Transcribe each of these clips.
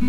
Tu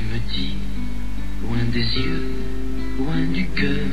me dis, loin des yeux, loin du cœur,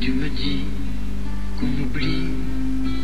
tu me dis qu'on oublie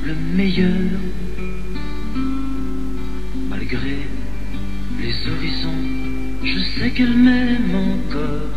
le meilleur, malgré les horizons, je sais qu'elle m'aime encore,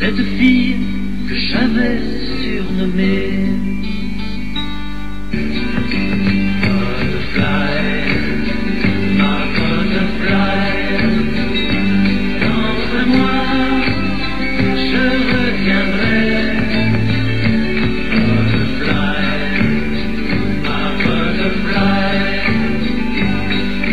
cette fille que j'avais surnommée.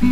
Tu me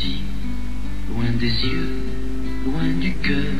dis, loin des yeux, loin du cœur,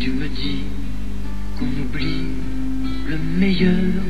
tu me dis qu'on oublie le meilleur,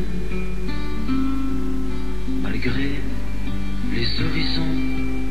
malgré les horizons,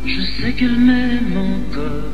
je sais qu'elle m'aime encore,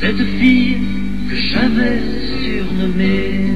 cette fille que j'avais surnommée.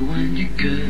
Loin du cœur,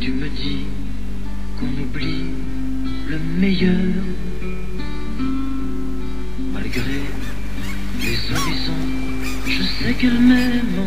tu me dis qu'on oublie le meilleur, malgré les horizons, je sais qu'elle m'aime